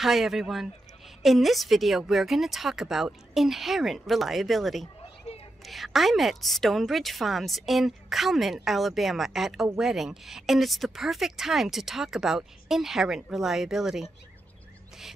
Hi everyone. In this video, we're going to talk about inherent reliability. I'm at Stonebridge Farms in Cullman, Alabama at a wedding, and it's the perfect time to talk about inherent reliability.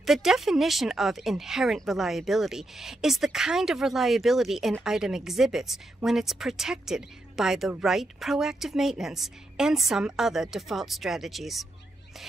The definition of inherent reliability is the kind of reliability an item exhibits when it's protected by the right proactive maintenance and some other default strategies.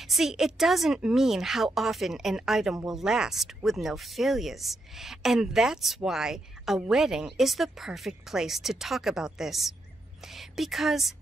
See, it doesn't mean how often an item will last with no failures. And that's why a wedding is the perfect place to talk about this. Because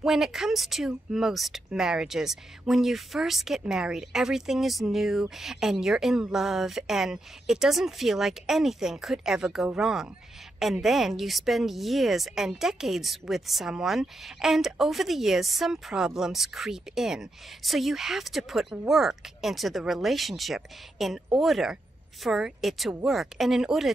when it comes to most marriages, when you first get married, everything is new and you're in love and it doesn't feel like anything could ever go wrong. And then you spend years and decades with someone, and over the years, some problems creep in. So you have to put work into the relationship in order for it to work and in order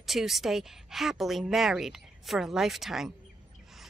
to stay happily married for a lifetime.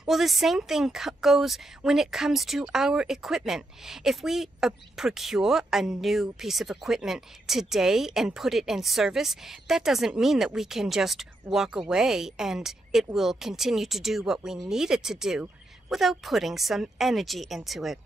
Well, the same thing goes when it comes to our equipment. If we uh, procure a new piece of equipment today and put it in service, that doesn't mean that we can just walk away and it will continue to do what we need it to do without putting some energy into it.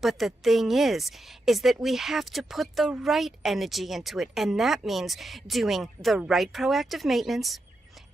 But the thing is, is that we have to put the right energy into it. And that means doing the right proactive maintenance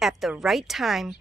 at the right time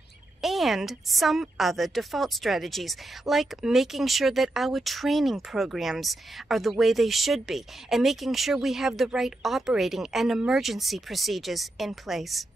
and some other default strategies, like making sure that our training programs are the way they should be, and making sure we have the right operating and emergency procedures in place.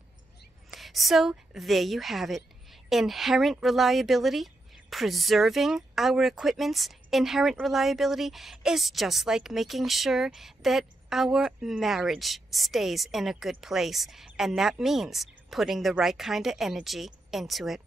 So there you have it. Inherent reliability, preserving our equipment's inherent reliability is just like making sure that our marriage stays in a good place. And that means putting the right kind of energy into it.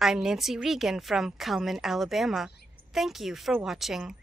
I'm Nancy Regan from Cullman, Alabama. Thank you for watching.